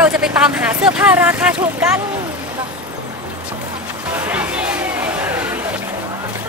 เราจะไปตามหาเสื้อผ้าราคาถูกกัน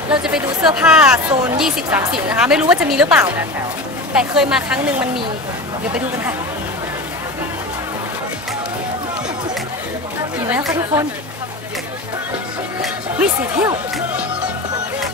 เราจะไปดูเสื้อผ้าโซน 20-30 นะคะ ไม่รู้ว่าจะมีหรือเปล่า แต่เคยมาครั้งหนึ่งมันมี เดี๋ยวไปดูกันค่ะมีแล้วค่ะทุกคนไม่เสียเที่ยว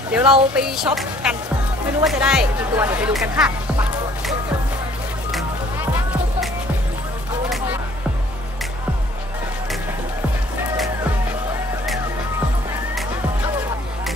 เดี๋ยวเราไปช็อปกัน ไม่รู้ว่าจะได้กี่ตัว เดี๋ยวไปดูกันค่ะ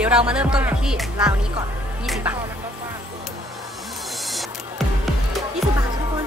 ดี๋ยวเรามาเริ่มต้นกันที่ราวนี้ก่อน 20 บาท 20 บาททุกคน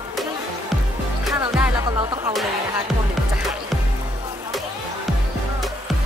ถ้าเราได้แล้วก็เราต้องเอาเลยนะคะทุกคนเดี๋ยวมันจะหาย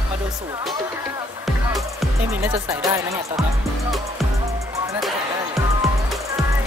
มาดูสูตรไม่มีน่าจะใส่ได้นะเนี่ยตอนเนี้ยน่าจะใส่ได้อยู่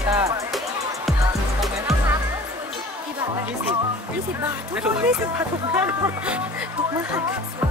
ถ้าตรงนี้กี่บาทยี่สิบยี่สิบบาททุกคนยี่สิบบาทถูกมากถูกมาก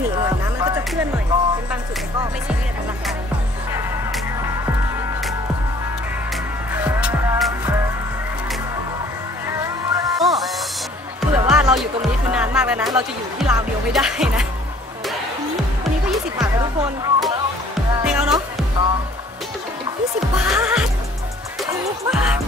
หนิหน่อยนะ มันก็จะเพื่อนหน่อย เป็นบางจุดแต่ก็ไม่ซีเรียสราคาก็คือแบบว่าเราอยู่ตรงนี้คือนานมากแล้วนะ เราจะอยู่ที่ราวเดียวไม่ได้นะวันนี้ก็ 20 บาทแล้วทุกคนเพลงเอาเนาะ20 บาทถูกมาก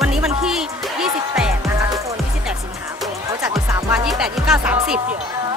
วันนี้วันที่ 28 นะคะทุกคน 28 สิงหาคมเขาจัดอยู่3วัน 28 29 30เออ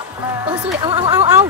สวยเอาเอาเอาเอา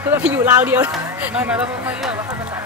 คือเราไปอยู่ราวเดียว ไม่ไม่แล้วไม่เลือกแล้วค่อยมาจ่าย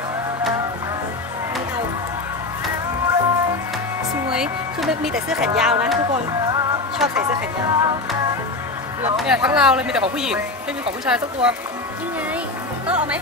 ไม่เอาสวยคือมันมีแต่เสื้อแขนยาวนะทุกคนชอบใส่เสื้อแขนยาวเนี่ยทั้งราวเลยมีแต่ของผู้หญิงไม่มีของผู้ชายสักตัวยังไงต้องเอาไหม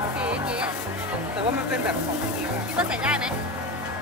โอเคเก๋แต่ว่ามันเป็นแบบของผู้หญิงอะคิดว่าใส่ได้ไหม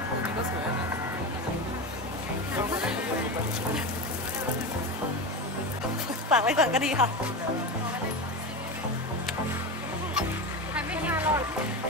ตัวนี้ก็สวยนะ ฝากไว้ก่อนก็ดีค่ะ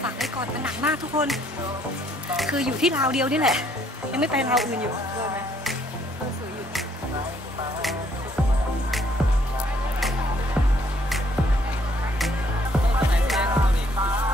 ฝากไว้ก่อนมันหนักมากทุกคน คืออยู่ที่ราวเดียวนี่แหละ ยังไม่ไปราวอื่นอยู่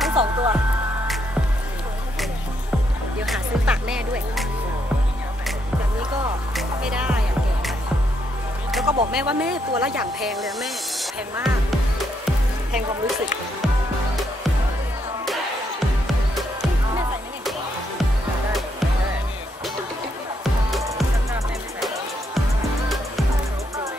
ทั้งสองตัว บอกแม่ว่าแม่ตัวละอย่างแพงเลยนะแม่ แพงมาก แพงความรู้สึก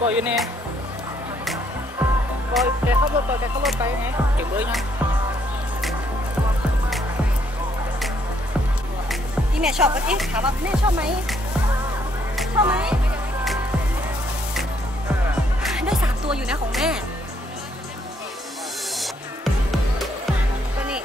คิดบอยอยู่เนี่ยบอยแกเข้ารถไปแกเข้ารถไปไงเก็บเบอร์ยังที่แม่ชอบก็ดิถามว่าแม่ชอบไหมชอบไหมได้สามตัวอยู่นะของแม่ก็นี่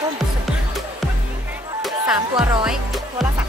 ส้มสุดสามตัวร้อยตัวละสาม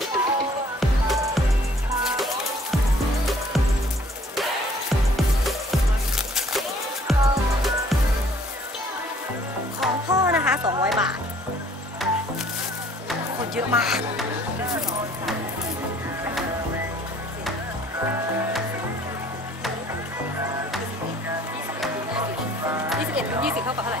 เยอะมาก21คูณ20เท่ากับเท่าไหร่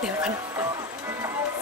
เดี๋ยวกัน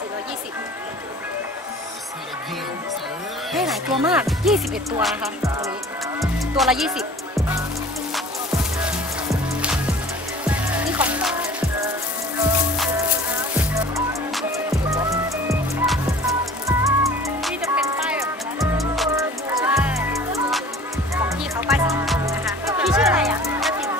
420ได้หลายตัวมาก21ตัวนะคะตัวนี้ ตัวละ20นี่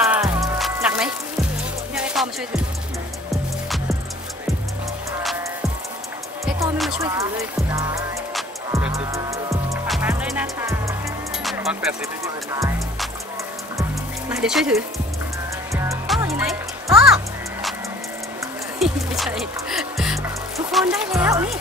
เยอะมากโอเคถือไปหนักไหมเรียกไอ้ต้อมาช่วยถือไอ้ต้อไม่มาช่วยถือเลยแปดสิบฝากน้ำด้วยนะคะตอนแปดสิบที่คนมาเดี๋ยวช่วยถือต้ออยู่ไหนต้อไม่ใช่ทุกคนได้แล้วนี่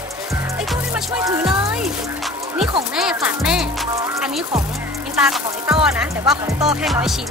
ไอ้ต้อได้มาช่วยถือเลย นี่ของแม่ฝากแม่ อันนี้ของอินตากับของไอ้ต้อนะ แต่ว่าของไอ้ต้อแค่น้อยชิ้น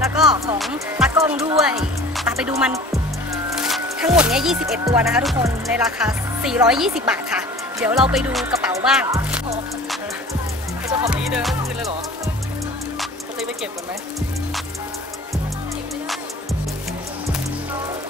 แล้วก็ของตากล้องด้วยตามไปดูมันทั้งหมดเนี้ย21 ตัวนะคะทุกคนในราคา 420 บาทค่ะ เดี๋ยวเราไปดูกระเป๋าบ้างไอ้เจ้าของนี้เดินทั้งคืนเลยเหรอปกติไปเก็บกันไหม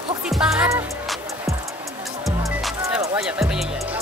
60 บาทแม่บอกว่าอยากได้ใบใหญ่ๆ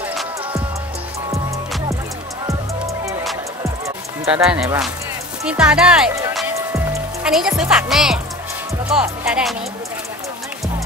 มันจะได้ไหนบ้างมินตาได้ อันนี้จะซื้อฝากแม่ แล้วก็ตาได้นี้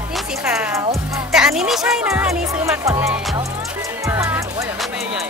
นี่สีขาว แต่อันนี้ไม่ใช่นะ อันนี้ซื้อมาก่อนแล้วบอกว่าอยากได้ใบใหญ่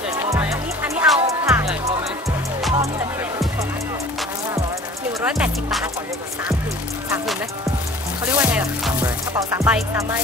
ใหญ่พอไหมอันนี้อันนี้เอาผ่านใหญ่พอไหมอ้อมจะไม่หนึ่งร้อยแปดสิบบาทสามผืนสามผืนไหมเขาเรียกว่าไงล่ะกระเป๋าสามใบสามใบ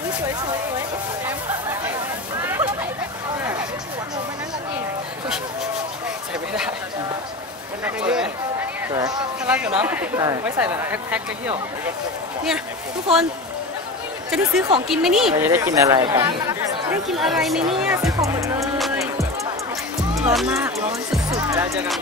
อุ๊ยสวยสวยสวย ใส่ไม่ได้มันได้ไม่เยอะสวยน่ารักอยู่เนาะใช่ไว้ใส่แบบแพ็คๆไปเที่ยว เนี่ยทุกคนจะได้ซื้อของกินไหมนี่เราจะได้กินอะไรกันได้กินอะไรไหมเนี่ยซื้อของหมดเลยร้อนมากร้อนสุดแล้วเจอกัน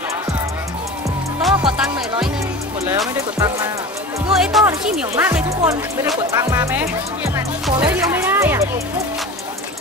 ๆต้อขอตังค์หน่อยร้อยหนึงหมดแล้วไม่ได้กดตังค์มาโง่ไอ้ต้อน่ะขี้เหนียวมากเลยทุกคนไม่ได้กดตังค์มาไหมขอร้อยเดียวไม่ได้อะ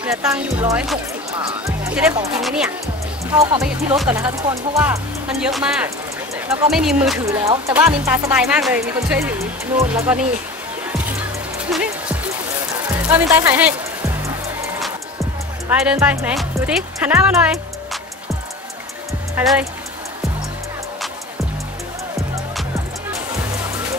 เหลือตังค์อยู่ร้อยหกสิบบาทจะได้ของกินไหมเนี่ย เอาของไปอยู่ที่รถก่อนนะคะทุกคนเพราะว่ามันเยอะมาก แล้วก็ไม่มีมือถือแล้ว แต่ว่ามินตาสบายมากเลย มีคนช่วยถือนู่นแล้วก็นี่ดูดิเอามินตาถ่ายให้ ไปเดินไปไหนดูดิหันหน้ามาหน่อยไปเลย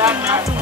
ตอน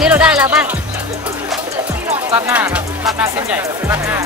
นี้เราได้แล้วบ้างราดหน้าครับราดหน้าเส้นใหญ่กับราดหน้า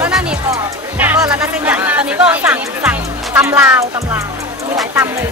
ก็หน้ามีกรอบแล้วก็ร้านหน้าเส้นใหญ่ตอนนี้ก็สั่งสั่งตำลาวตำลาวมีหลายตำเลย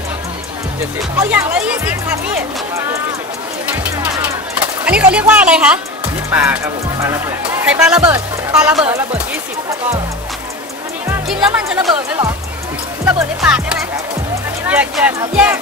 เอาอย่างละยี่สิบค่ะพี่อันนี้เขาเรียกว่าอะไรคะนี่ปลาครับผมปลาระเบิดไข่ปลาระเบิดปลาระเบิดระเบิด20แล้วก็กินแล้วมันจะระเบิดไหมเหรอระเบิดในปากใช่ไหมแยกแยกครับแยก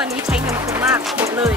ว่าวันนี้ใช้เงินคุ้มมากหมดเลย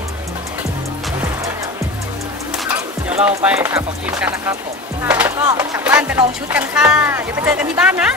เดี๋ยวเราไปหาของกินกันนะครับผมค่ะแล้วก็กลับบ้านไปลองชุดกันค่ะ เดี๋ยวไปเจอกันที่บ้านนะ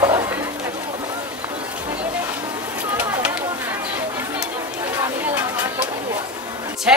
แช่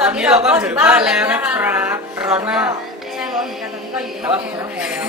ตอนนี้เราก็ถึงบ้านแล้วนะครับ ร้อนมาก ใช่ร้อนเหมือนกันตอนนี้ก็อยู่ในแต่ห้อว่างผมแอต้องร์แอร์แล้ว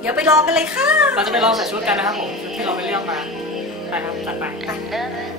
เดี๋ยวไปรอกันเลยค่ะ เราจะไปลองใส่ชุดกันนะครับผมชุดที่เราไปเลือกมาไปครับจัดไป Just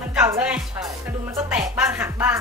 มันเก่าแล้วไงใช่ กระดุมมันก็แตกบ้างหักบ้าง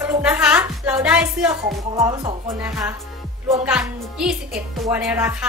สรุปนะคะ เราได้เสื้อของของเราทั้งสองคนนะคะ รวมกัน 21 ตัวในราคา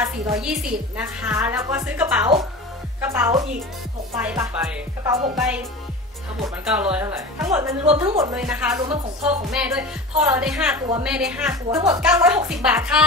420 นะคะ แล้วก็ซื้อกระเป๋ากระเป๋าอีก6ใบปะไปกระเป๋า6ใบ ทั้งหมดมัน 900 เท่าไหร่ ทั้งหมดมันรวมทั้งหมดเลยนะคะ รวมทั้งของพ่อของแม่ด้วย พ่อเราได้ 5 ตัวแม่ได้ 5 ตัวทั้งหมด 960 บาทค่ะ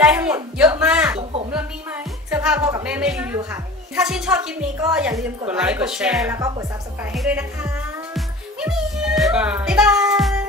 ได้ทั้งหมดเยอะมาก ของผมเรื่องนี้ไหม เสื้อผ้าพ่อกับแม่ไม่รีวิวค่ะ ถ้าชื่นชอบคลิปนี้ก็อย่าลืมกดไลค์ กดแชร์ แล้วก็กด subscribe ให้ด้วยนะคะมิมิบ๊ายบาย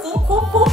คุ้มคุ้มคุ้ม